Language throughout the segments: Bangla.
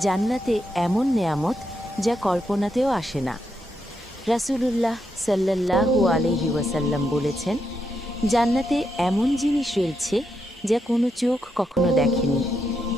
জান্নাতে এমন নেয়ামত যা কল্পনাতেও আসে না। রাসূলুল্লাহ সাল্লাল্লাহু আলাইহি ওয়াসাল্লাম বলেছেন, জান্নাতে এমন জিনিস রয়েছে যা কোনো চোখ কখনো দেখেনি,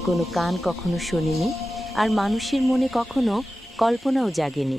কোনো কান কখনো শোনেনি, আর মানুষের মনে কখনো কল্পনাও জাগেনি।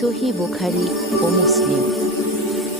সহি বোখারি ও মুসলিম।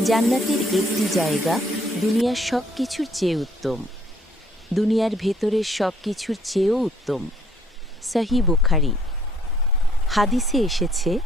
জান্নাতের একটি জায়গা দুনিয়ার সব কিছুর চেয়ে উত্তম। দুনিয়ার ভেতরের সব কিছুর চেয়েও উত্তম। সহি বুখারি। হাদিসে এসেছে,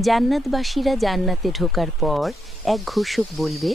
জান্নাতবাসীরা জান্নাতে ঢোকার পর এক ঘোষক বলবে,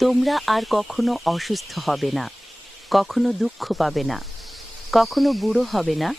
তোমরা আর কখনো অসুস্থ হবে না, কখনো দুঃখ পাবে না, কখনো বুড়ো হবে না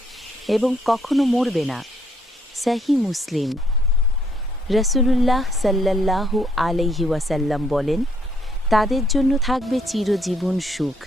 এবং কখনো মরবে না। সাহি মুসলিম। রসুলুল্লাহ সাল্লাল্লাহু আলাইহি ওয়াসাল্লাম বলেন, তাদের জন্য থাকবে চিরজীবন সুখ।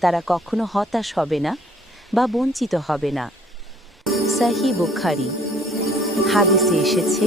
তারা কখনো হতাশ হবে না বা বঞ্চিত হবে না। সাহি বুখারি। হাদিসে এসেছে,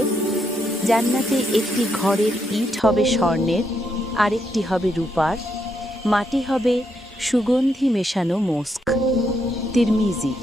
জান্নাতে একটি ঘরের ইট হবে স্বর্ণের, আরেকটি হবে রূপার, মাটি হবে সুগন্ধি মেশানো মোস্ক। তিরমিজি,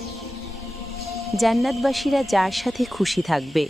জান্নাতবাসীরা যার সাথে খুশি থাকবে।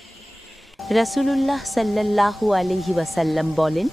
রাসূলুল্লাহ সাল্লাল্লাহু আলাইহি ওয়াসাল্লাম বলেন,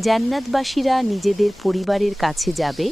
জান্নাতবাসীরা নিজেদের পরিবারের কাছে যাবে,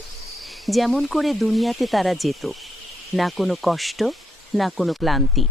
যেমন করে দুনিয়াতে তারা যেত, না কোনো কষ্ট না কোনো ক্লান্তি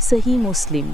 সহি মুসলিম